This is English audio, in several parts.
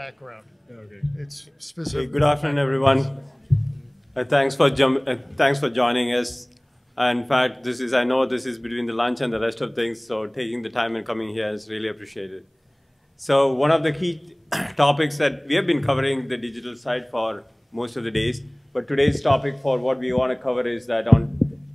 background. Okay. It's Hey, good afternoon, everyone. Uh, thanks for jum- uh, thanks for joining us. And in fact, this is I know this is between the lunch and the rest of things, so taking the time and coming here is really appreciated. So one of the key topics that we have been covering the digital side for most of the days, but today's topic for what we want to cover is that on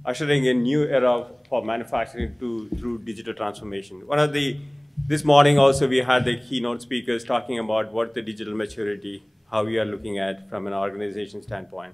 ushering a new era for manufacturing to, through digital transformation. One of the this morning also we had the keynote speakers talking about what the digital maturity, how we are looking at from an organization standpoint.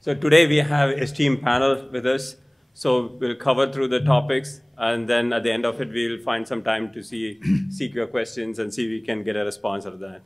So today we have esteemed panel with us. So we'll cover through the topics, and then at the end of it, we'll find some time to see, seek your questions and see if we can get a response out of that.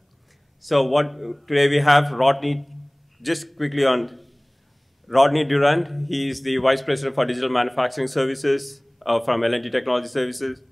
So what today we have Rodney, just quickly on Rodney Durand. He's the Vice President for Digital Manufacturing Services uh, from L&T Technology Services.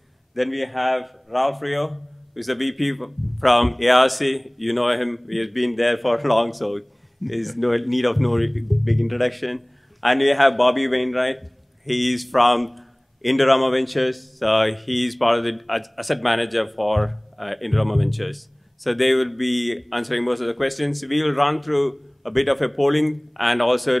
Then we have Ralph Rio, who's the VP from ARC. You know him. He has been there for long, so there's no need of no big introduction. And we have Bobby Wainwright. He's from Indorama Ventures. Uh, he's part of the asset manager for uh, Indorama Ventures. So they will be answering most of the questions. We will run through a bit of a polling and also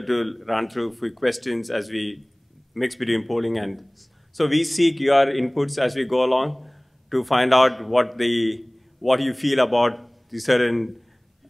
to run through few questions as we mix between polling and. So we seek your inputs as we go along to find out what the what you feel about the certain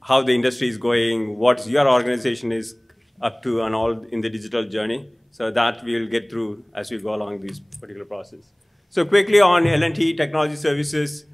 how the industry is going, what your organization is up to, and all in the digital journey. So that we'll get through as we go along this particular process. So quickly on L&T Technology Services,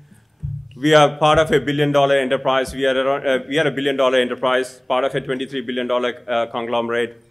we are part of a billion dollar enterprise. We are, around, uh, we are a billion dollar enterprise, part of a $23 billion uh, conglomerate.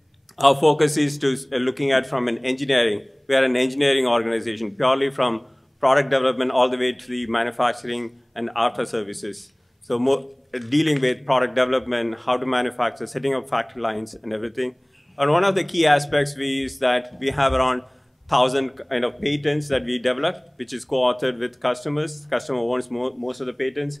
Our focus is to uh, looking at from an engineering. We are an engineering organization, purely from product development all the way to the manufacturing and after services. So more, dealing with product development, how to manufacture, setting up factory lines and everything. And one of the key aspects we is that we have around thousand kind of patents that we develop, which is co-authored with customers. Customer owns mo most of the patents,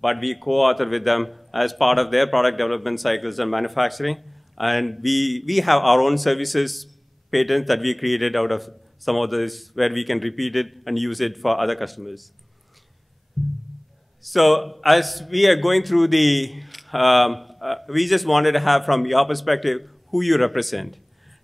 but we co-author with them as part of their product development cycles and manufacturing. And we, we have our own services patents that we created out of some of this where we can repeat it and use it for other customers. So as we are going through the, um, uh, we just wanted to have from your perspective who you represent.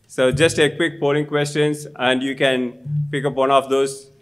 So just a quick polling questions, and you can pick up one of those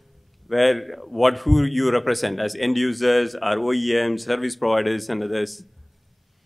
where what who you represent as end users, or OEMs, service providers, and others.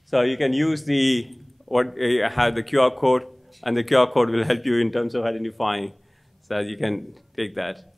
So you can use the what uh, have the QR code, and the QR code will help you in terms of identifying. So you can take that.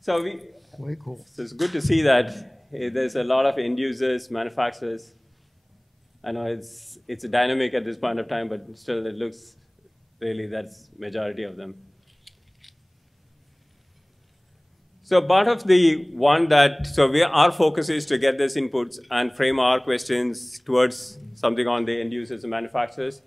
So we, Way cool. so it's good to see that eh, there's a lot of end users, manufacturers. I know it's it's a dynamic at this point of time, but still it looks really that's majority of them. So part of the one that so we our focus is to get these inputs and frame our questions towards something on the end users and manufacturers.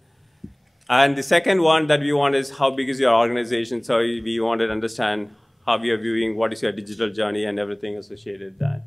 And the second one that we want is how big is your organization? So we wanted to understand how we are viewing what is your digital journey and everything associated with that.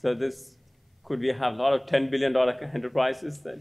So this, could we have a lot of $10 billion enterprises then?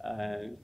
And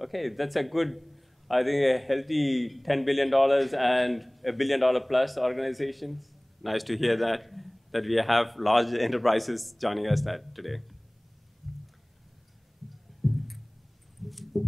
okay, that's a good, I think a healthy $10 billion and a billion dollar plus organizations. Nice to hear that, that we have large enterprises joining us that today.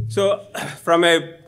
So from a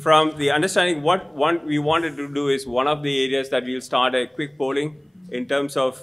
from the understanding what one we wanted to do is one of the areas that we'll start a quick polling in terms of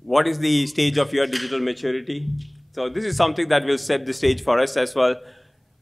what is the stage of your digital maturity. So this is something that will set the stage for us as well.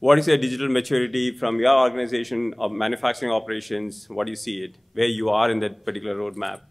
What is your digital maturity from your organization of manufacturing operations? What do you see it? Where you are in that particular roadmap?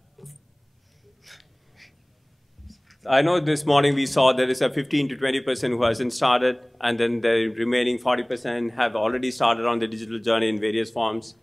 I know this morning we saw there is a 15 to 20% who hasn't started, and then the remaining 40% have already started on the digital journey in various forms.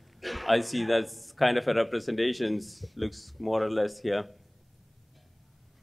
I see that's kind of a representation, looks more or less here.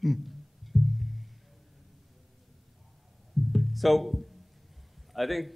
Hmm. So I think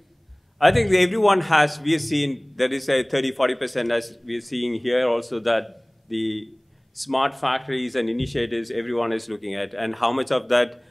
I think everyone has, we have seen there is a 30, 40% as we are seeing here also that the smart factories and initiatives everyone is looking at and how much of that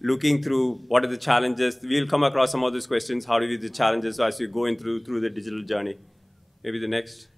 looking through what are the challenges. We'll come across some of these questions. How do we the challenges as we go in through through the digital journey? Maybe the next.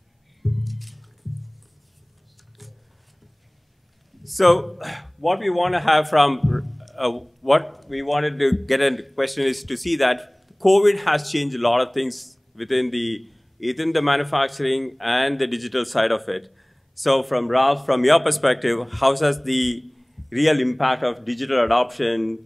So, what we want to have from uh, what we wanted to get a question is to see that COVID has changed a lot of things within the within the manufacturing and the digital side of it. So, from Ralph, from your perspective, how does the real impact of digital adoption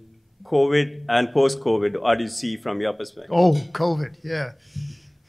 COVID and post-COVID? What do you see from your perspective? Oh, COVID, yeah.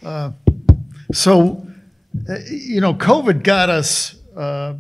Uh, so, uh, you know, COVID got us, uh,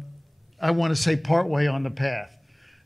I want to say, partway on the path.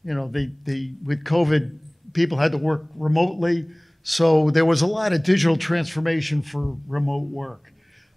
You know, the, the, with COVID, people had to work remotely. So there was a lot of digital transformation for remote work,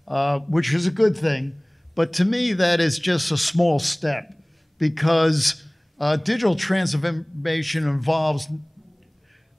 uh, which is a good thing. But to me, that is just a small step because uh, digital transformation involves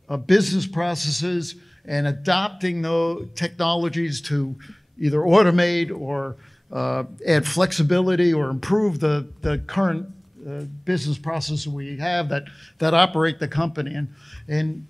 uh, business processes and adopting those technologies to either automate or uh, add flexibility or improve the, the current uh, business processes we have that, that operate the company. And, and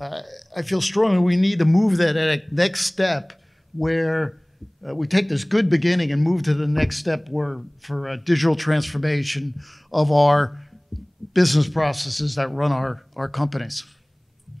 uh, I feel strongly we need to move that at a next step where uh, we take this good beginning and move to the next step where for a digital transformation of our business processes that run our, our companies.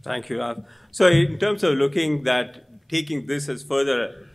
Thank you. So in terms of looking that, taking this as further,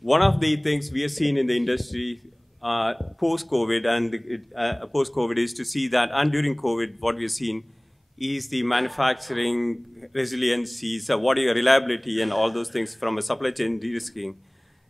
one of the things we have seen in the industry uh, post-COVID and uh, post-COVID is to see that, and during COVID, what we've seen is the manufacturing resiliency, so what are your reliability and all those things from a supply chain de-risking.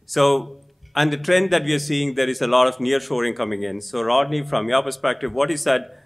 So, and the trend that we are seeing, there is a lot of nearshoring coming in. So Rodney, from your perspective, what is that,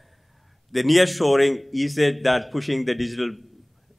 the nearshoring, is it that pushing the digital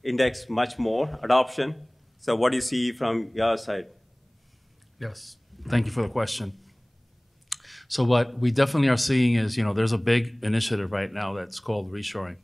index much more adoption. So what do you see from your side? Yes, thank you for the question. So what we definitely are seeing is, you know, there's a big initiative right now that's called reshoring,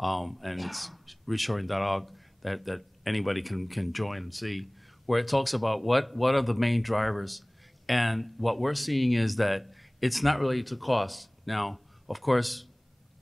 um, and it's reshoring.org that, that anybody can, can join and see, where it talks about what, what are the main drivers. And what we're seeing is that it's not related to cost. Now, of course,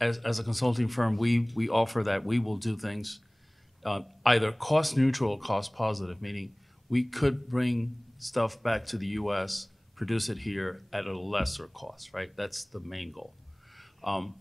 as, as a consulting firm, we, we offer that we will do things uh, either cost neutral or cost positive, meaning we could bring stuff back to the US, produce it here at a lesser cost, right? That's the main goal. Um,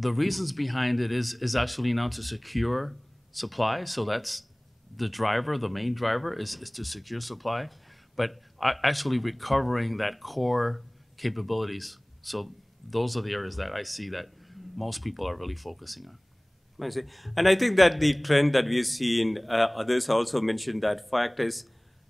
the reasons behind it is, is actually now to secure supply. So that's the driver, the main driver is, is to secure supply, but actually recovering that core capabilities. So those are the areas that I see that most people are really focusing on. I see. And I think that the trend that we've seen, uh, others also mentioned that fact is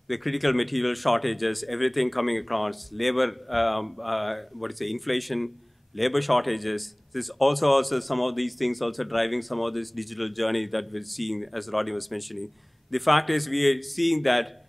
the critical material shortages, everything coming across, labor, um, uh, what is the inflation, labor shortages. There's also also some of these things also driving some of this digital journey that we're seeing, as Rodney was mentioning. The fact is we are seeing that,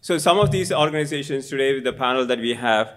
so some of these organizations today with the panel that we have,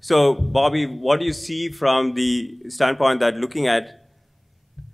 so Bobby, what do you see from the standpoint that looking at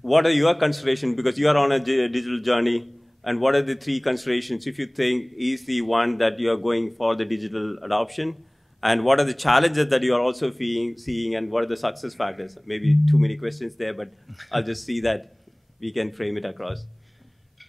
what are your considerations? Because you are on a digital journey, and what are the three considerations if you think is the one that you are going for the digital adoption? And what are the challenges that you are also seeing, and what are the success factors? Maybe too many questions there, but I'll just see that we can frame it across.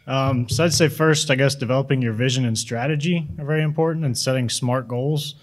Um, so I'd say first, I guess developing your vision and strategy are very important, and setting smart goals.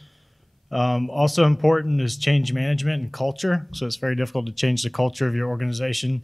Um, also important is change management and culture. So it's very difficult to change the culture of your organization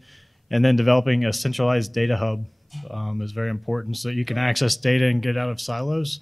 and then developing a centralized data hub um, is very important so that you can access data and get out of silos.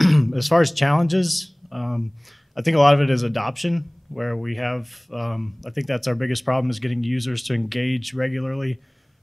as far as challenges, um, I think a lot of it is adoption, where we have, um, I think that's our biggest problem is getting users to engage regularly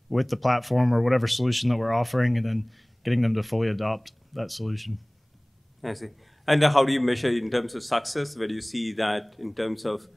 with the platform or whatever solution that we're offering and then getting them to fully adopt that solution. I see. And how do you measure in terms of success? Where do you see that in terms of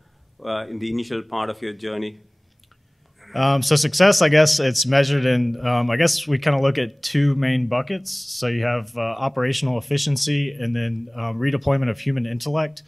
uh, in the initial part of your journey? Um, so success, I guess it's measured in, um, I guess we kind of look at two main buckets. So you have uh, operational efficiency and then um, redeployment of human intellect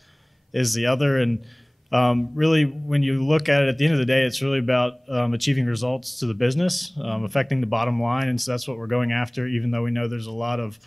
is the other. And um, really, when you look at it at the end of the day, it's really about um, achieving results to the business, um, affecting the bottom line. And so that's what we're going after, even though we know there's a lot of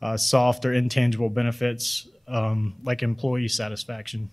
uh, soft or intangible benefits like employee satisfaction.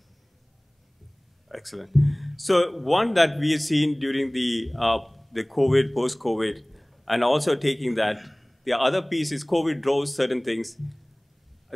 Excellent. So one that we have seen during the uh, the COVID, post-COVID, and also taking that. The other piece is COVID drove certain things.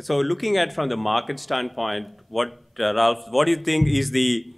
So looking at from the market standpoint, what uh, Ralph, what do you think is the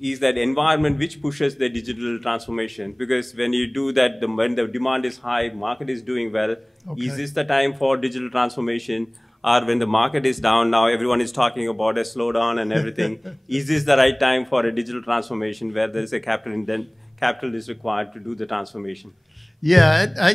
is that environment which pushes the digital transformation? Because when you do that, the, when the demand is high, market is doing well. Okay. Is this the time for digital transformation? Or when the market is down now, everyone is talking about a slowdown and everything. is this the right time for a digital transformation where there is a capital indent, capital is required to do the transformation? Yeah, I, I,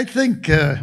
I think uh,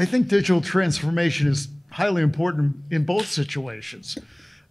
I think digital transformation is highly important in both situations.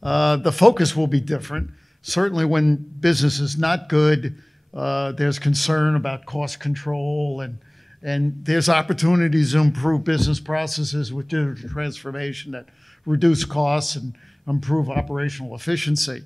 Uh, the focus will be different. Certainly, when business is not good, uh, there's concern about cost control and and there's opportunities to improve business processes with digital transformation that reduce costs and improve operational efficiency.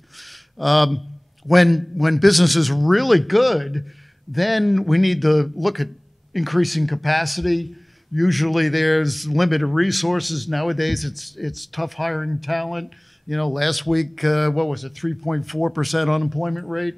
Um, when when business is really good, then we need to look at increasing capacity. Usually, there's limited resources nowadays. It's it's tough hiring talent. You know, last week, uh, what was it, 3.4% unemployment rate?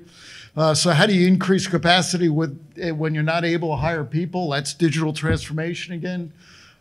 Uh, so, how do you increase capacity with eh, when you're not able to hire people? That's digital transformation again.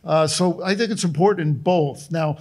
Uh, so, I think it's important in both. Now,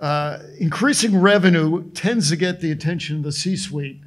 uh, increasing revenue tends to get the attention of the C-suite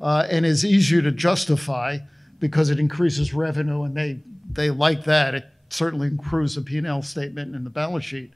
uh, and is easier to justify because it increases revenue and they they like that. It certainly improves the P&L statement and the balance sheet.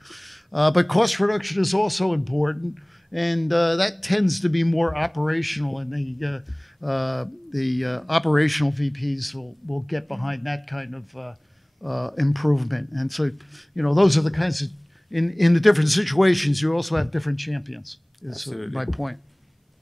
Uh, but cost reduction is also important and uh, that tends to be more operational, and the uh, uh, the uh, operational VPs will will get behind that kind of uh, uh, improvement. And so, you know, those are the kinds of in in the different situations. You also have different champions. Is Absolutely. my point.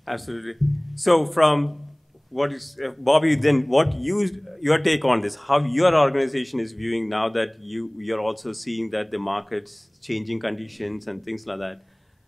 Absolutely. So from what is uh, Bobby? Then what you your take on this? How your organization is viewing now that you you're also seeing that the market's changing conditions and things like that.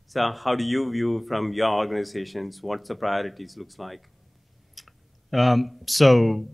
So how do you view from your organizations what the priorities looks like? Um, so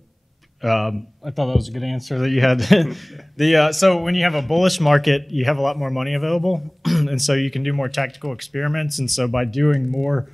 um, I thought that was a good answer that you had. the uh, so when you have a bullish market, you have a lot more money available, and so you can do more tactical experiments. And so by doing more,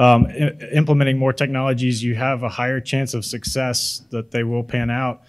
um, implementing more technologies, you have a higher chance of success that they will pan out.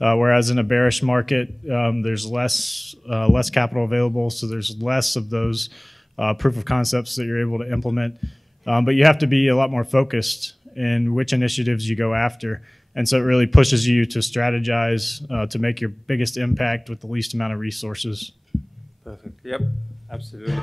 Uh, whereas in a bearish market, um, there's less uh, less capital available, so there's less of those uh, proof of concepts that you're able to implement. Um, but you have to be a lot more focused in which initiatives you go after. And so it really pushes you to strategize uh, to make your biggest impact with the least amount of resources. Perfect. Yep, absolutely.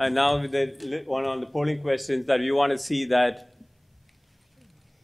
And now with the one on the polling questions that we want to see that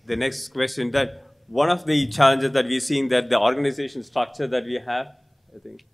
the next question that one of the challenges that we're seeing that the organization structure that we have, I think,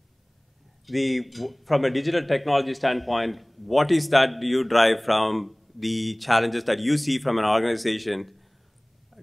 the from a digital technology standpoint, what is that do you drive from the challenges that you see from an organization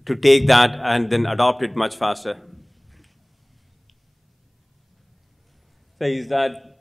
to take that and then adopt it much faster? So is that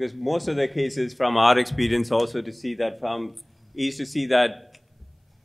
because most of the cases from our experience also to see that from is to see that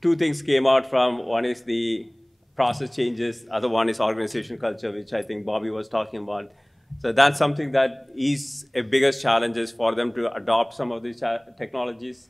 two things came out from one is the process changes, other one is organization culture, which I think Bobby was talking about. So that's something that is a biggest challenges for them to adopt some of these technologies.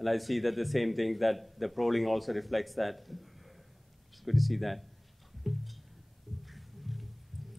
And I see that the same thing that the polling also reflects that. It's good to see that.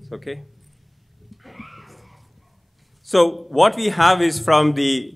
It's okay. So what we have is from the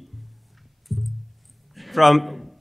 from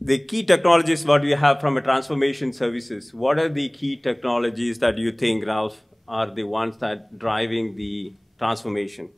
the key technologies what we have from a transformation services. What are the key technologies that you think, Ralph, are the ones that driving the transformation?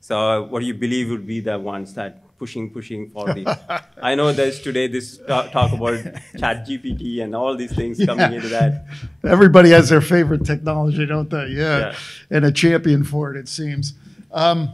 So what do you believe would be the ones that pushing, pushing for the? I know there's today this talk, about Chat GPT and all these things coming into that. Everybody has their favorite technology, don't they? Yeah, Yeah. and a champion for it, it seems. Um,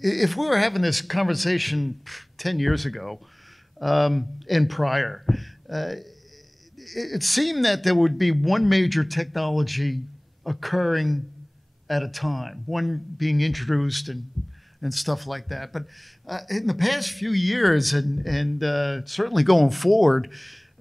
if we were having this conversation 10 years ago um, and prior, uh, it, seemed that there would be one major technology occurring at a time, one being introduced and, and stuff like that. But uh, in the past few years, and, and uh, certainly going forward,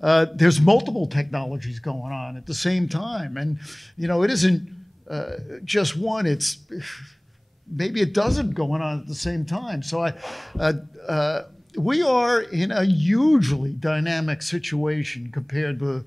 uh, there's multiple technologies going on at the same time. And, you know, it isn't uh, just one, it's maybe a dozen going on at the same time. So I, uh, uh, we are in a hugely dynamic situation compared to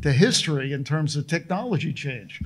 to history in terms of technology change.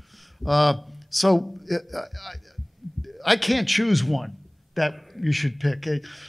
Uh, so uh, I, I can't choose one that you should pick.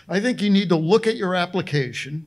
I- think you need to look at your application,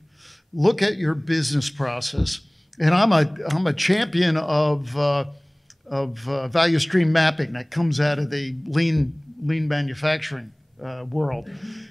look at your business process, and I'm a I'm a champion of uh, of uh, value stream mapping that comes out of the lean lean manufacturing uh, world.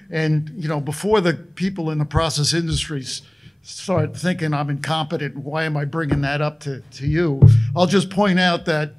And you know, before the people in the process industries start thinking I'm incompetent, why am I bringing that up to, to you? I'll just point out that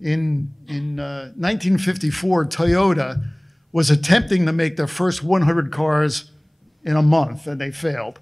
in in uh, 1954, Toyota was attempting to make their first 100 cars in a month, and they failed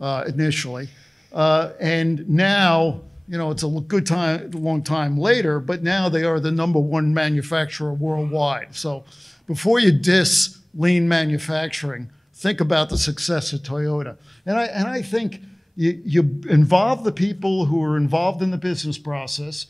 uh, initially. Uh, and now, you know, it's a good time, a long time later, but now they are the number one manufacturer worldwide. So before you diss lean manufacturing, think about the success of Toyota. And I, and I think you, you involve the people who are involved in the business process.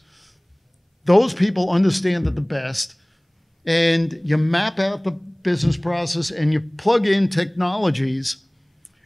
Those people understand it the best. And you map out the business process and you plug in technologies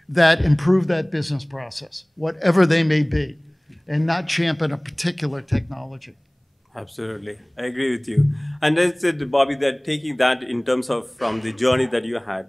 that improve that business process, whatever they may be, and not champion a particular technology. Absolutely, I agree with you. And as said, Bobby, that taking that in terms of from the journey that you had,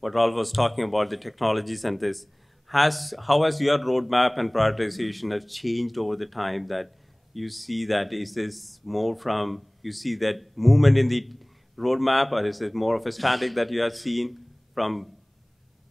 what Ralph was talking about, the technologies and this, has how has your roadmap and prioritization have changed over the time that you see that is this more from you see that movement in the roadmap or is it more of a static that you have seen from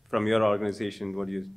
from your organization? What do you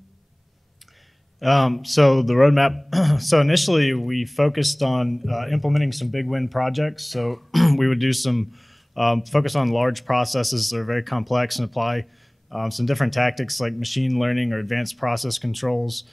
Um, so the roadmap. so initially, we focused on uh, implementing some big win projects. So we would do some um, focus on large processes that are very complex and apply um, some different tactics like machine learning or advanced process controls.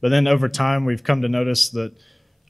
But then over time, we've come to notice that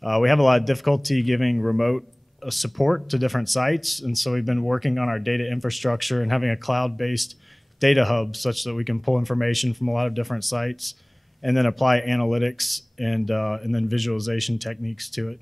uh, we have a lot of difficulty giving remote uh, support to different sites, and so we've been working on our data infrastructure and having a cloud-based data hub such that we can pull information from a lot of different sites and then apply analytics and uh, and then visualization techniques to it.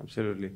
Absolutely.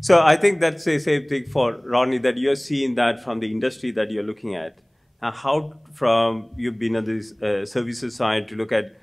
So I think that's the same thing for Rodney that you're seeing that from the industry that you're looking at. Now, how from you've been on this uh, services side to look at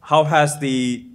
how has the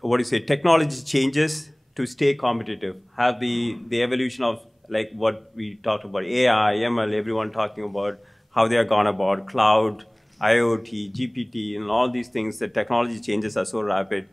what do you say technology changes to stay competitive? Have the the evolution of like what we talked about AI, ML, everyone talking about how they are gone about cloud, IoT, GPT, and all these things. The technology changes are so rapid.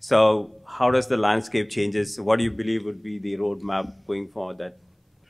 So how does the landscape changes? What do you believe would be the roadmap going forward that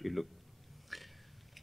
you look?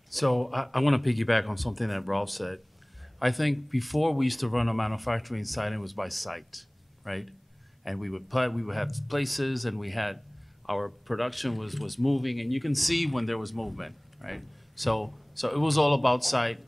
So I, I want to piggyback on something that Ralph said. I think before we used to run a manufacturing site, it was by site, right? And we would play, we would have places, and we had our production was was moving, and you can see when there was movement, right? So so it was all about site,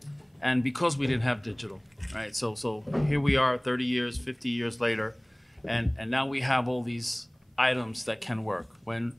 and because we didn't have digital, right? So so here we are, 30 years, 50 years later, and and now we have all these items that can work. When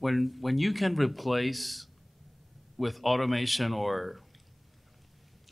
when when you can replace with automation or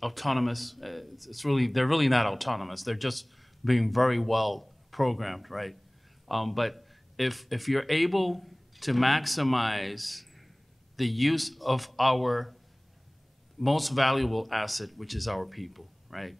autonomous, uh, it's, it's really they're really not autonomous. They're just being very well programmed, right? Um, but if if you're able to maximize the use of our most valuable asset, which is our people, right?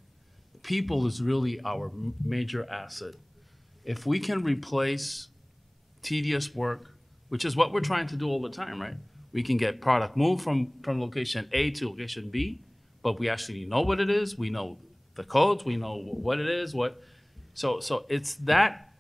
People is really our major asset. If we can replace tedious work, which is what we're trying to do all the time, right? We can get product moved from, from location A to location B, but we actually know what it is. We know the codes. We know what it is. What, so so it's that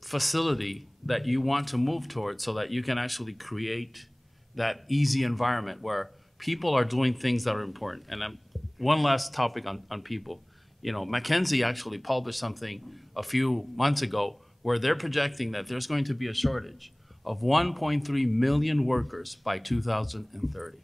facility that you want to move towards, so that you can actually create that easy environment where people are doing things that are important. And I'm, one last topic on, on people. You know, McKinsey actually published something a few months ago where they're projecting that there's going to be a shortage of 1.3 million workers by 2030.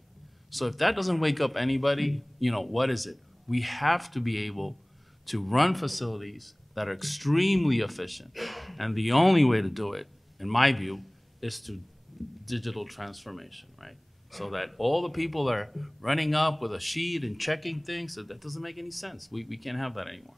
So if that doesn't wake up anybody, you know, what is it? We have to be able to run facilities that are extremely efficient. And the only way to do it, in my view, is to digital transformation, right? So that all the people are running up with a sheet and checking things, that, that doesn't make any sense. We, we can't have that anymore.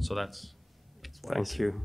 So that's, that's what I Thank you.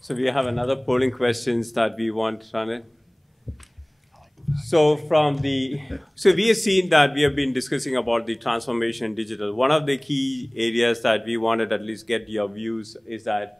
So we have another polling questions that we want to run it. So from the, so we have seen that we have been discussing about the transformation digital. One of the key areas that we wanted at least get your views is that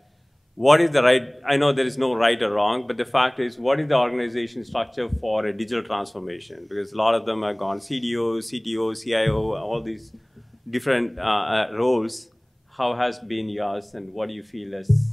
what is the right, I know there is no right or wrong, but the fact is, what is the organization structure for a digital transformation? Because a lot of them are gone CDO, CTO, CIO, all these different uh, uh, roles. How has been yours, and what do you feel as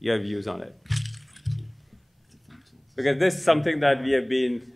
your views on it? Because this is something that we have been,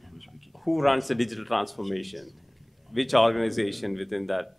who runs the digital transformation? Which organization within that,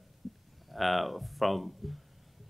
uh, from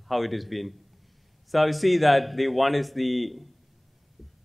how it has been? So I see that the one is the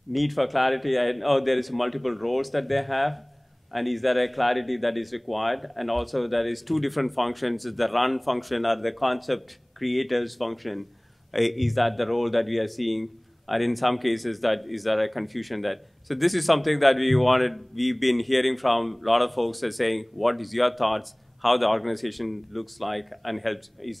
need for clarity. I know there is multiple roles that they have, and is there a clarity that is required? And also there is two different functions, the run function or the concept creators function. Uh, Is that the role that we are seeing? Or in some cases, that is there a confusion that? So this is something that we wanted, we've been hearing from a lot of folks that saying, what is your thoughts, how the organization looks like and helps, is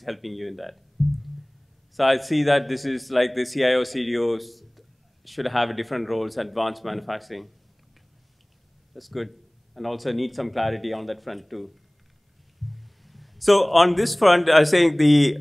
helping you in that? So I see that this is like the CIO, CDOs should have different roles, advanced manufacturing. That's good. And also need some clarity on that front too. So on this front, I think the,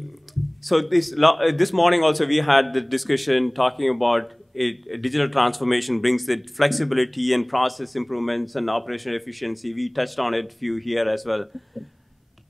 so this, this morning also we had the discussion talking about it, digital transformation brings the flexibility and process improvements and operational efficiency. We touched on it a few here as well.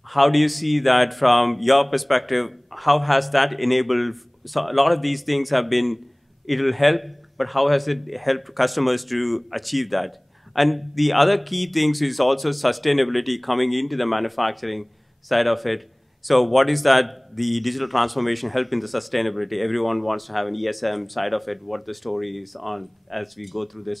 How do you see that from your perspective? How has that enabled? So a lot of these things have been, it'll help, but how has it helped customers to achieve that? And the other key things is also sustainability coming into the manufacturing side of it. So what is that the digital transformation help in the sustainability? Everyone wants to have an ESM side of it, what the story is on as we go through this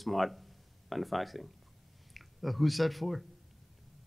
smart manufacturing. Uh, Who's that for?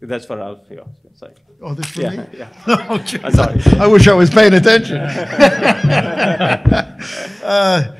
That's for Ralph, yeah, sorry. Oh, this for Yeah, me? yeah. Oh. I'm sorry. I wish I was paying attention. Uh,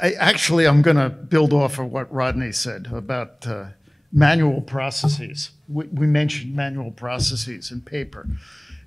I, actually, I'm going to build off of what Rodney said about uh, manual processes. We, we mentioned manual processes and paper.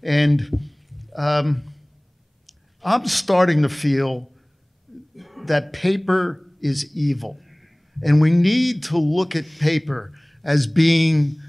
And um, I'm starting to feel that paper is evil. And we need to look at paper as being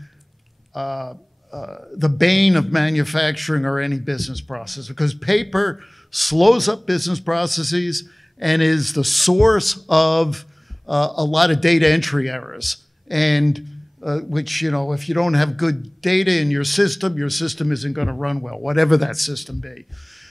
uh, uh, the bane of manufacturing or any business process because paper slows up business processes and is the source of uh, a lot of data entry errors. And uh, which, you know, if you don't have good data in your system, your system isn't going to run well, whatever that system be.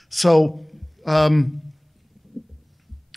So um,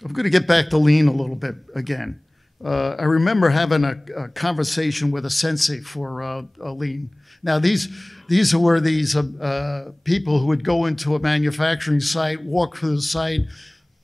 I'm going to get back to lean a little bit again. Uh, I remember having a, a conversation with a sensei for uh, a lean. Now these these were these uh, uh, people who would go into a manufacturing site, walk through the site,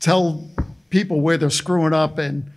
tell people where they're screwing up, and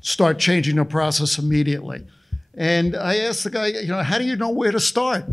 start changing the process immediately. And I asked the guy, you know, how do you know where to start?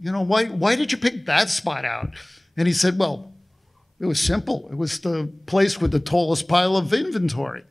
You know, why why did you pick that spot out? And he said, well, it was simple. It was the place with the tallest pile of inventory.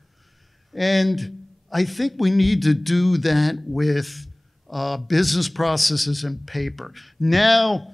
And I think we need to do that with uh, business processes and paper. Now,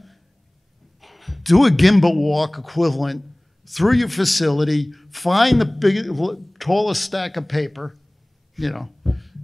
do a gemba walk equivalent through your facility, find the big, tallest stack of paper, you know,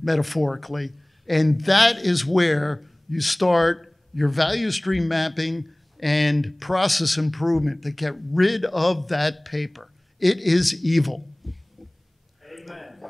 metaphorically, and that is where you start your value stream mapping and process improvement to get rid of that paper. It is evil.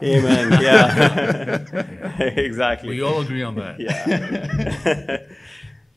Amen, yeah. exactly. We all agree on that. Yeah.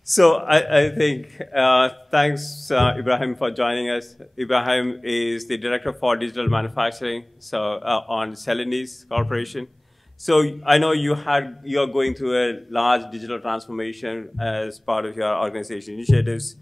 so I, I think uh, thanks uh, Ibrahim for joining us. Ibrahim is the director for digital manufacturing so uh, on Celanese Corporation. So I know you had you are going through a large digital transformation as part of your organization initiatives.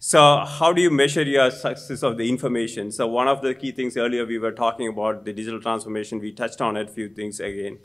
So how do you measure your success of the information? So one of the key things earlier we were talking about the digital transformation. We touched on it. Few things again.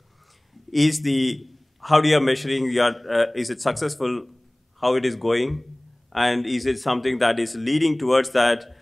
Is the how do you measuring your uh, is it successful? How it is going, and is it something that is leading towards that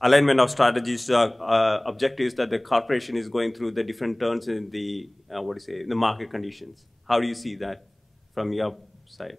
alignment of strategies, uh, uh, objectives that the corporation is going through the different turns in the uh, what do you say the market conditions? How do you see that from your side?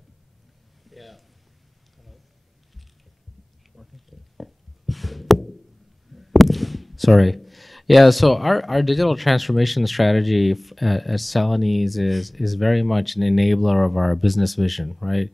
Sorry. Yeah, so our, our digital transformation strategy at, at Celanese is, is very much an enabler of our business vision, right?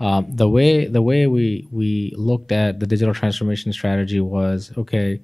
Um, the way the way we we looked at the digital transformation strategy was okay.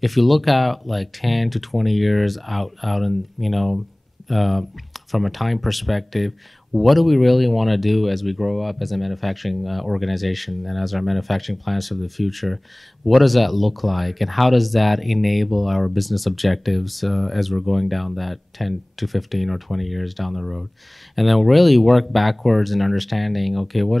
If you look out like ten to twenty years out out in you know uh, from a time perspective, what do we really want to do as we grow up as a manufacturing uh, organization and as our manufacturing plans for the future? What does that look like, and how does that enable our business objectives uh, as we're going down that 10 to 15 or 20 years down the road? And then really work backwards in understanding, okay, what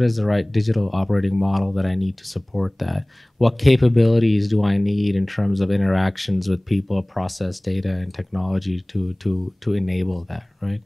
is the right digital operating model that I need to support that? What capabilities do I need in terms of interactions with people, process, data, and technology to to to enable that, right?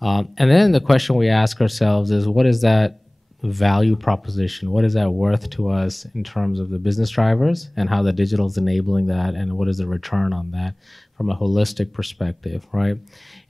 Um, and then the question we ask ourselves is what is that value proposition? What is that worth to us in terms of the business drivers and how the digital is enabling that and what is the return on that from a holistic perspective, right?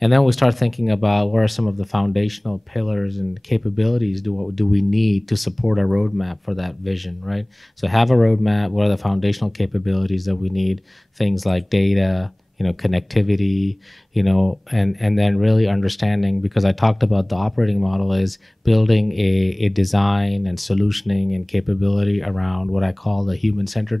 And then we start thinking about what are some of the foundational pillars and capabilities do, do we need to support a roadmap for that vision, right? So have a roadmap, what are the foundational capabilities that we need? Things like data, you know connectivity you know and and then really understanding because i talked about the operating model is building a, a design and solutioning and capability around what i call the human centered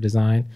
design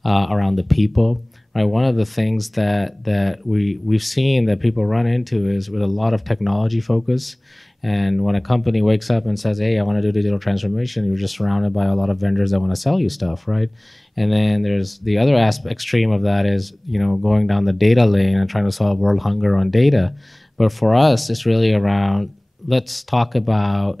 uh, around the people right one of the things that that we we've seen that people run into is with a lot of technology focus and when a company wakes up and says, "Hey, I want to do digital transformation," you're just surrounded by a lot of vendors that want to sell you stuff, right? And then there's the other aspect extreme of that is, you know, going down the data lane and trying to solve world hunger on data. But for us, it's really around let's talk about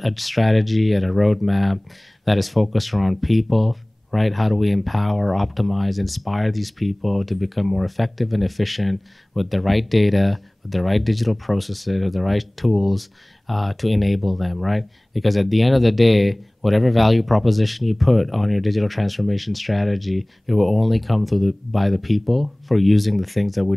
a strategy and a roadmap that is focused around people, right? How do we empower, optimize, inspire these people to become more effective and efficient with the right data, with the right digital processes, with the right tools, uh, to enable them, right? Because at the end of the day, whatever value proposition you put on your digital transformation strategy, it will only come through the, by the people for using the things that we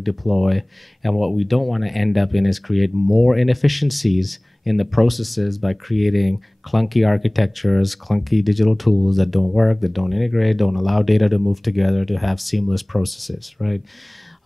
deploy. And what we don't want to end up in is create more inefficiencies in the processes by creating clunky architectures, clunky digital tools that don't work, that don't integrate, don't allow data to move together to have seamless processes, right?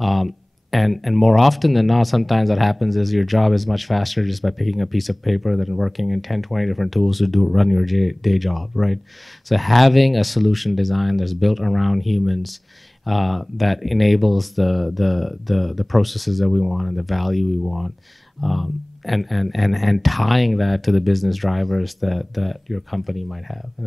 Um, and and more often than not sometimes what happens is your job is much faster just by picking a piece of paper than working in 10 20 different tools to do run your day job right so having a solution design that's built around humans uh, that enables the, the the the processes that we want and the value we want um, and, and and and tying that to the business drivers that that your company might have and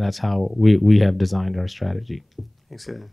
that's how we we have designed our strategy excellent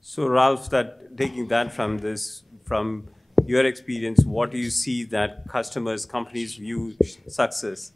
so ralph that taking that from this from your experience, what do you see that customers, companies view success?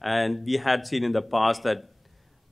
And we had seen in the past that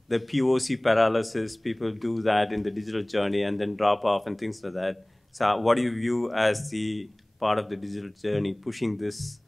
the POC paralysis, people do that in the digital journey and then drop off and things like that. So what do you view as the part of the digital journey, pushing this,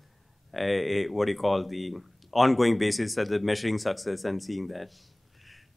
a, what do you call the ongoing basis at the measuring success and seeing that?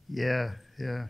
Yeah, yeah.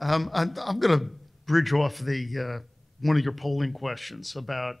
Um, I'm, I'm going to bridge off the uh, one of your polling questions about,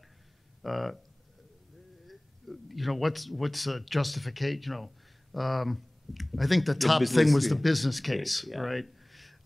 uh, you know, what's what's a justification? You know, um, I think the, the top thing was the business case, yeah. right,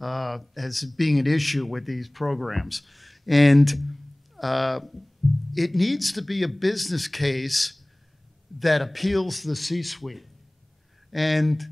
uh, as being an issue with these programs, and uh, it needs to be a business case that appeals the C-suite, and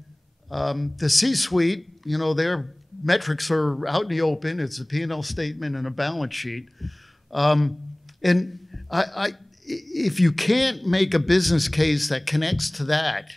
um, the C-suite, you know, they're metrics are out in the open. It's a P&L statement and a balance sheet. Um, and I, I, if you can't make a business case that connects to that,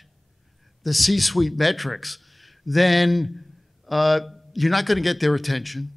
the C-suite metrics, then uh, you're not going to get their attention.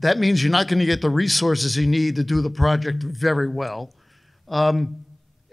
That means you're not going to get the resources you need to do the project very well. Um,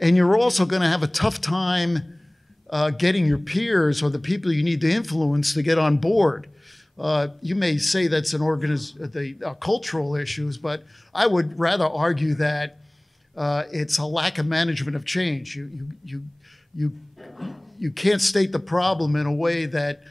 and you're also going to have a tough time uh, getting your peers or the people you need to influence to get on board. Uh, you may say that's an organiz- the uh, cultural issues, but I would rather argue that uh, it's a lack of management of change. You, you, you, you, you can't state the problem in a way that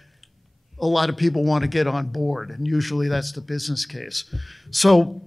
a lot of people want to get on board, and usually that's the business case. So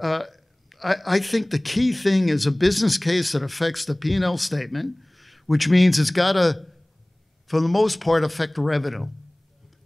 uh, I, I think the key thing is a business case that affects the P&L statement, which means it's got to, for the most part, affect revenue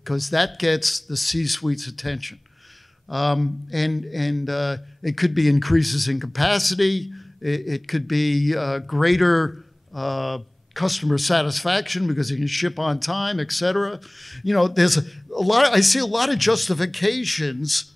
because that gets the C-suite's attention. Um, and and uh, it could be increases in capacity. It, it could be uh, greater uh, customer satisfaction because you can ship on time, et cetera. You know, there's a, a lot, I see a lot of justifications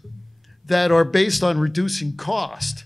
that are based on reducing cost.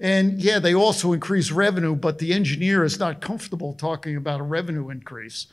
And yeah, they also increase revenue, but the engineer is not comfortable talking about a revenue increase.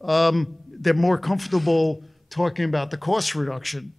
Um, they're more comfortable talking about the cost reduction.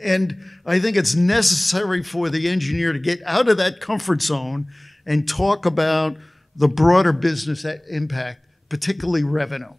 And I think it's necessary for the engineer to get out of that comfort zone and talk about the broader business impact, particularly revenue.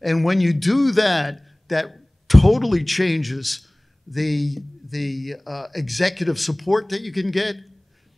And when you do that, that totally changes the, the uh, executive support that you can get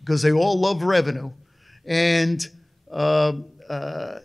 because they all love revenue. And um, uh,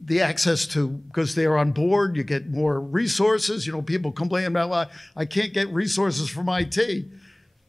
the access to because they're on board you get more resources you know people complain about i can't get resources from it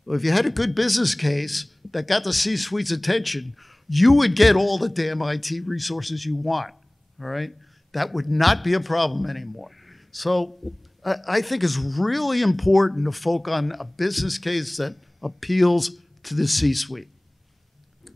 well, if you had a good business case that got the c-suite's attention you would get all the damn it resources you want all right? That would not be a problem anymore. So i, think it's really important to focus on a business case that appeals to the c-suite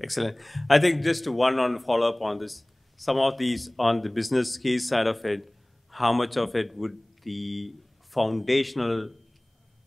excellent i think just to one on follow-up on this some of these on the business case side of it, how much of it would the foundational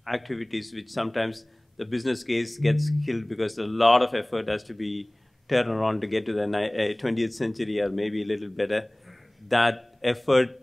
activities, which sometimes the business case gets killed because a lot of effort has to be turned around to get to the 20th uh, century or maybe a little better. That effort,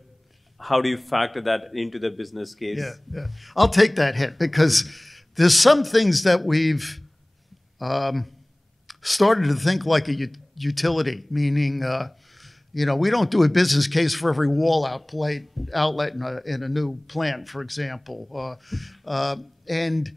how do you factor that into the business case? Yeah, yeah. I'll take that hit because there's some things that we've um, started to think like a utility, meaning uh, you know, we don't do a business case for every wall outlet, outlet in a, in a new plant, for example. Uh, uh, and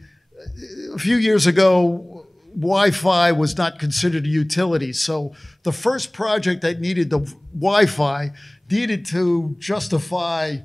a few years ago, Wi-Fi was not considered a utility. So the first project that needed the Wi-Fi needed to justify,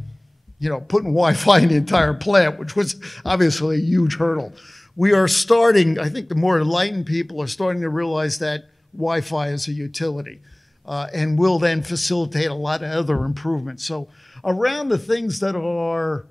you know, putting Wi-Fi in the entire plant, which was obviously a huge hurdle. We are starting, I think the more enlightened people are starting to realize that Wi-Fi is a utility uh, and will then facilitate a lot of other improvements. So around the things that are,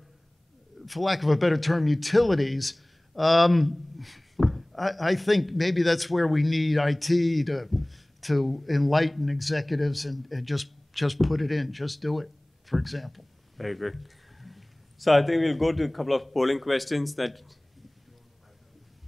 for lack of a better term, utilities, um, I, think maybe that's where we need IT to, to enlighten executives and, and just, just put it in, just do it, for example. Very good. So I think we'll go to a couple of polling questions that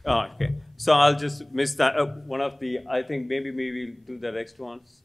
Oh, okay. So I'll just miss that. Uh, one of the, I think maybe maybe we'll do the next ones.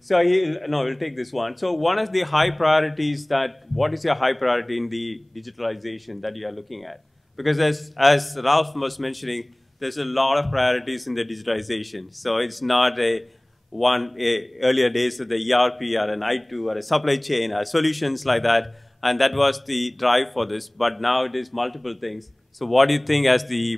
So he, no, we'll take this one. So one of the high priorities that, what is your high priority in the digitalization that you are looking at? Because as, as Ralph was mentioning, there's a lot of priorities in the digitalization. So it's not a one, a, earlier days of the ERP or an I2 or a supply chain or solutions like that. And that was the drive for this. But now it is multiple things. So what do you think as the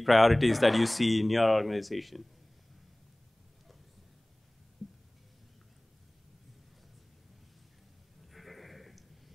priorities that you see in your organization?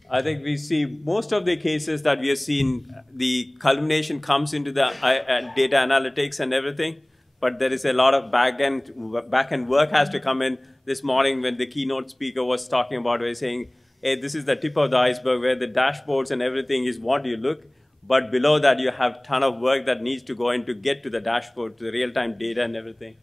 I think we see most of the cases that we have seen, the culmination comes into the uh, data analytics and everything, but there is a lot of back-end back -end work has to come in. This morning when the keynote speaker was talking about, we saying, hey, this is the tip of the iceberg where the dashboards and everything is what you look, but below that you have ton of work that needs to go in to get to the dashboard, to the real-time data and everything.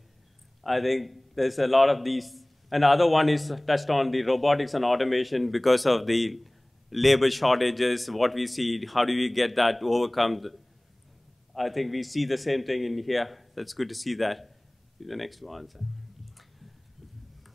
I think there's a lot of these. Another one is touched on the robotics and automation because of the labor shortages, what we see, how do we get that overcome? I think we see the same thing in here. That's good to see that. The next one.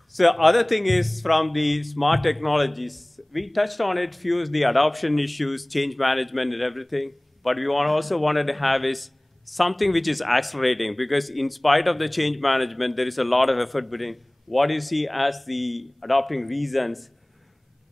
So other thing is from the smart technologies, we touched on it, few the adoption issues, change management and everything. But we also wanted to have is something which is accelerating because in spite of the change management, there is a lot of effort putting. What you see as the adopting reasons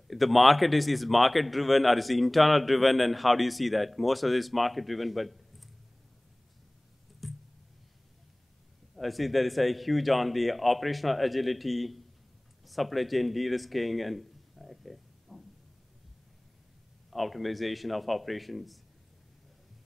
the market is, is market driven or is it internal driven and how do you see that? Most of this market driven, but I see there is a huge on the operational agility, supply chain de-risking and okay, optimization of operations.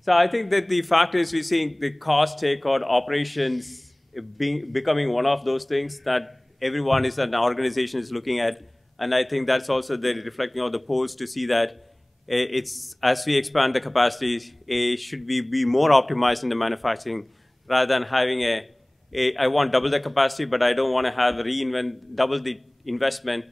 So I think that the fact is we're seeing the cost takeout operations being, becoming one of those things that everyone is an organization is looking at and I think that's also the reflecting of the polls to see that eh, it's as we expand the capacity, a, should we be more optimized in the manufacturing rather than having a, a I want double the capacity, but I don't want to have reinvent double the investment.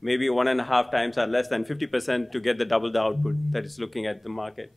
maybe one and a half times or less than 50% to get the double the output that is looking at the market.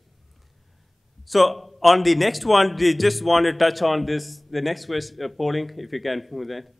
So on the next one, we just want to touch on this, the next quest, uh, polling, if you can move that.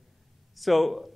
So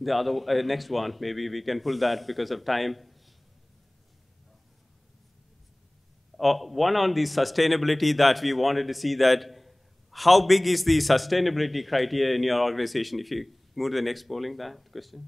the other, uh, next one, maybe we can pull that because of time. Uh, one on the sustainability that we wanted to see that how big is the sustainability criteria in your organization? If you move to the next polling that question.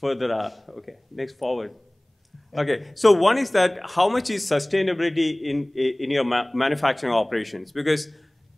Further up, okay, next forward. Okay, so one is that how much is sustainability in, in your ma manufacturing operations? Because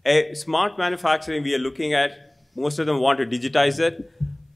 a smart manufacturing we are looking at, most of them want to digitize it,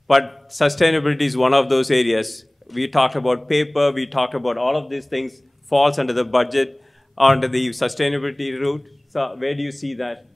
but sustainability is one of those areas. We talked about paper, we talked about all of these things falls under the budget, under the sustainability route. So where do you see that?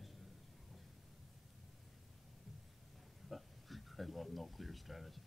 I love no clear strategy.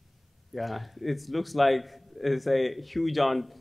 Yeah, it looks like it's a huge on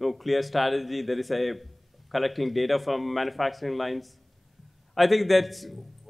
no clear strategy. There is a collecting data from manufacturing lines. I think that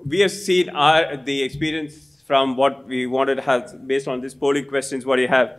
we have seen our the experience from what we wanted to have based on these polling questions. What you have?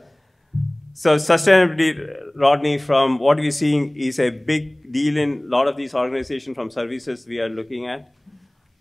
So sustainability, Rodney, from what we're seeing is a big deal in a lot of these organizations from services we are looking at.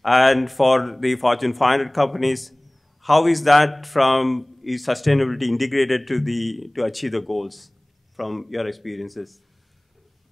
And for the Fortune 500 companies, how is that from is sustainability integrated to the to achieve the goals from your experiences?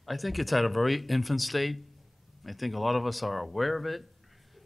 I think it's at a very infant state. I think a lot of us are aware of it.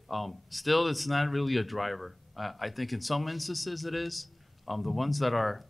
Um, still, it's not really a driver. I, I think in some instances it is. Um, the ones that are,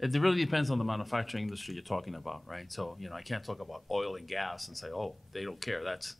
it really depends on the manufacturing industry you're talking about, right? So, you know, I can't talk about oil and gas and say, oh, they don't care. That's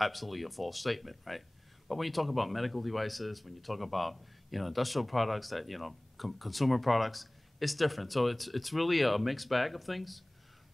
absolutely a false statement, right? But when you talk about medical devices, when you talk about, you know, industrial products that, you know, com- consumer products, it's different. So it's, it's really a mixed bag of things.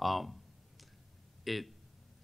Um, it,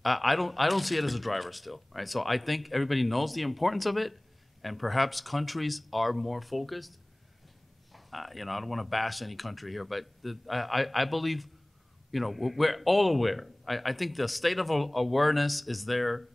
I, don't, I don't see it as a driver still, right? So I think everybody knows the importance of it, and perhaps countries are more focused. Uh, you know, I don't want to bash any country here, but the, I, I, believe, you know, we're, we're all aware. I, I think the state of awareness is there.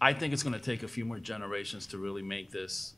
I think it's going to take a few more generations to really make this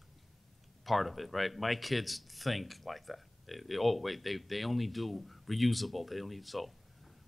part of it, right? My kids think like that. They, they, oh, wait, they, they only do reusable. They only so.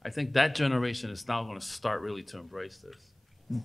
I think that generation is now going to start really to embrace this.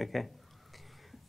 Okay.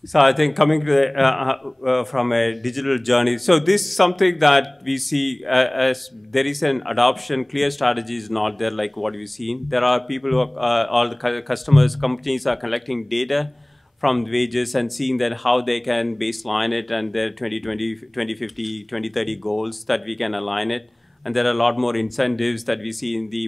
So I think coming to the, uh, uh, from a digital journey, so this is something that we see uh, as there is an adoption, clear strategy is not there like what we've seen. There are people who are, uh, all the customers, companies are collecting data from wages and seeing that how they can baseline it and their 2020, 2050, 2030 goals that we can align it. And there are a lot more incentives that we see in the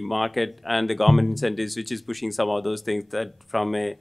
market and the government incentives, which is pushing some of those things that from a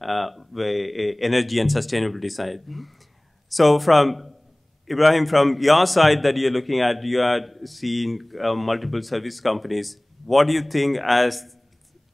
uh, a- a energy and sustainability side. So from Ibrahim, from your side that you're looking at, you are seeing uh, multiple service companies. What do you think as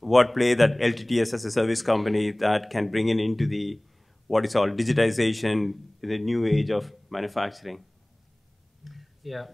what play that LTTS as a service company that can bring in into the what is called digitization in the new age of manufacturing? Yeah.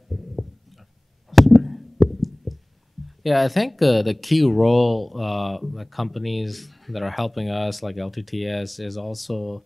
Yeah, I think uh, the key role uh, companies that are helping us, like LTTS, is also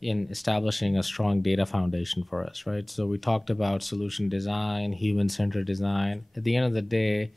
in establishing a strong data foundation for us, right? So we talked about solution design, human-centered design. At the end of the day,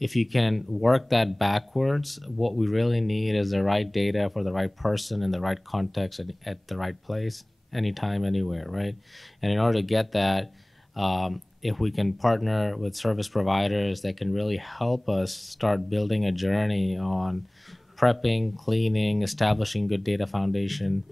if you can work that backwards, what we really need is the right data for the right person in the right context at, at the right place, anytime, anywhere, right? And in order to get that, um, if we can partner with service providers that can really help us start building a journey on prepping, cleaning, establishing good data foundation.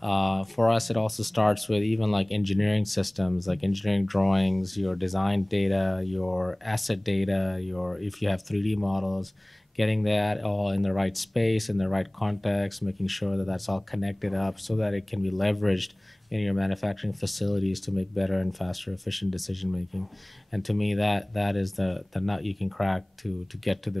Uh, for us, it also starts with even like engineering systems, like engineering drawings, your design data, your asset data, your if you have 3D models, getting that all in the right space, in the right context, making sure that that's all connected up so that it can be leveraged in your manufacturing facilities to make better and faster, efficient decision making. And to me, that that is the the nut you can crack to to get to the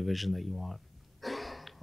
vision that you want.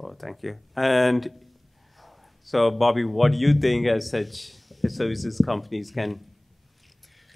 Oh, thank you. And so, Bobby, what do you think as such services companies can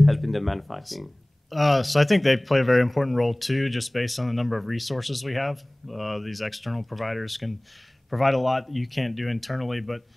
help in the manufacturing? Uh, so I think they play a very important role too, just based on the number of resources we have. Uh, these external providers can provide a lot that you can't do internally, but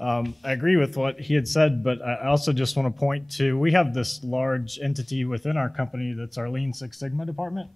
Um, I agree with what he had said, but I also just want to point to we have this large entity within our company that's our Lean Six Sigma department.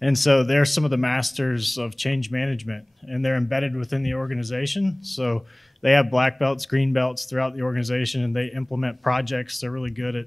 And so they're some of the masters of change management, and they're embedded within the organization. So they have black belts, green belts throughout the organization, and they implement projects. They're really good at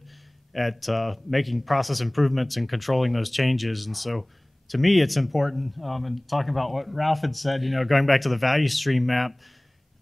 at uh, making process improvements and controlling those changes. And so, to me, it's important. Um, and talking about what Ralph had said, you know, going back to the value stream map,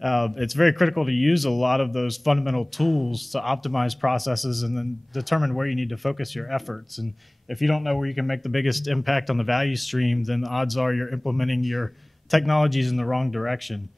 uh, it's very critical to use a lot of those fundamental tools to optimize processes and then determine where you need to focus your efforts. And if you don't know where you can make the biggest impact on the value stream, then the odds are you're implementing your technologies in the wrong direction.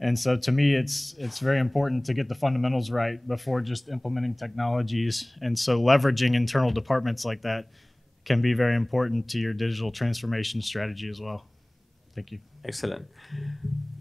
And so to me, it's it's very important to get the fundamentals right before just implementing technologies. And so leveraging internal departments like that can be very important to your digital transformation strategy as well. Thank you. Excellent.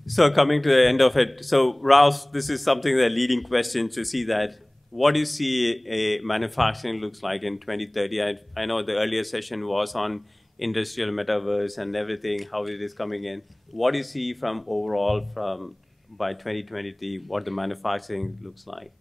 So coming to the end of it, so Ralph, this is something the leading question to see that. What do you see a manufacturing looks like in 2030? I, I know the earlier session was on industrial metaverse and everything, how it is coming in. What do you see from overall from by 2023 what the manufacturing looks like.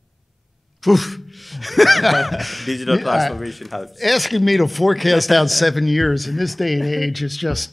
Digital transformation helps. Asking me to forecast out seven years in this day and age is just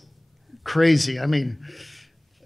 crazy. I mean,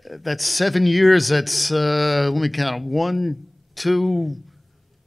that's seven years. That's uh, let me count one, two.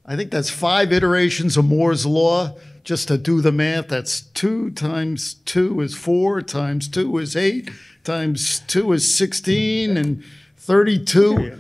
I think that's five iterations of Moore's law. Just to do the math, that's two times two is four times two is eight times two is sixteen and thirty-two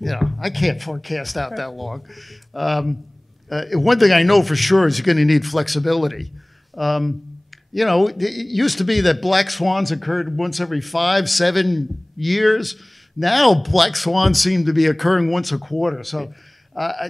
Yeah, I can't forecast out that long. Um, uh, one thing I know for sure is you're going to need flexibility. Um, you know, it used to be that black swans occurred once every five, seven years. Now, black swans seem to be occurring once a quarter. So, uh,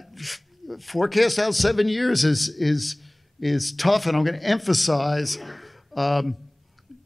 forecast out seven years is is is tough, and I'm going to emphasize um,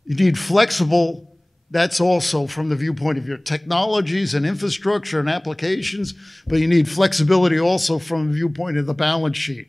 you need flexible that's also from the viewpoint of your technologies and infrastructure and applications, but you need flexibility also from the viewpoint of the balance sheet.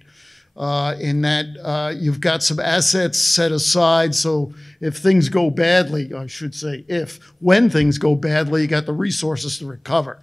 Uh, in that uh, you've got some assets set aside, so if things go badly, I should say if, when things go badly, you got the resources to recover.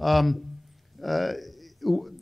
Um, uh,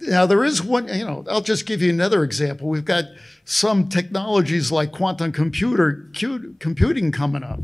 now there is one, you know, I'll just give you another example. We've got some technologies like quantum computer computing coming up.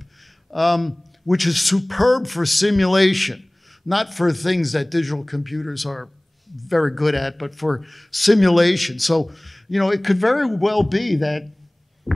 Um, which is superb for simulation, not for things that digital computers are very good at, but for simulation. So, you know, it could very well be that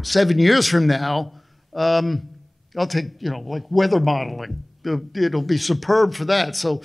seven years from now, um, I'll take, you know, like weather modeling. It'll be superb for that. So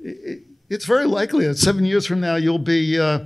it, it's very likely that seven years from now, you'll be uh,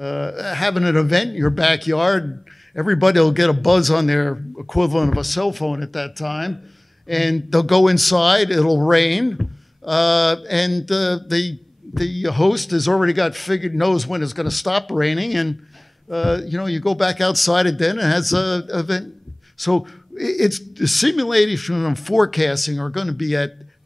uh, having an event in your backyard. Everybody will get a buzz on their equivalent of a cell phone at that time and they'll go inside. It'll rain, uh, and uh, the the host has already got figured knows when it's going to stop raining, and uh, you know you go back outside and then it has a event. So it's the simulation and forecasting are going to be at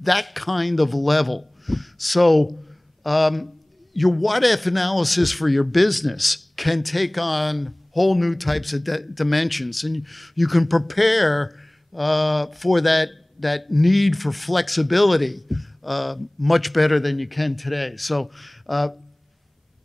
that kind of level. So um, your what if analysis for your business can take on whole new types of dimensions, and you can prepare uh, for that, that need for flexibility uh, much better than you can today. So uh,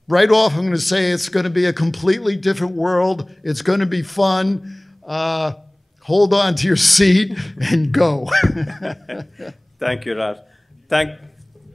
right off, I'm going to say it's going to be a completely different world. It's going to be fun. Uh, hold on to your seat and go. thank you, Ralph. Thank,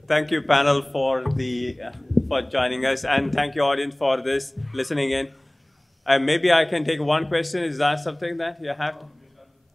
thank you, panel, for the uh, for joining us, and thank you, audience, for this listening in. Uh, maybe I can take one question. Is that something that you have? To?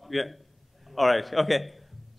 Yeah. All right. Okay.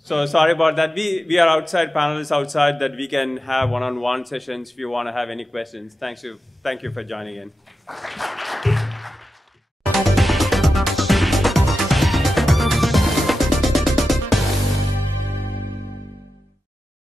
So sorry about that. We we are outside panelists outside that we can have one-on-one -on -one sessions if you want to have any questions. Thanks you. Thank you for joining in.